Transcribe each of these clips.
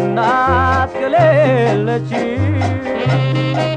እናት ከሌለች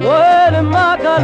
ወንም አካል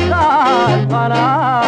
al parar.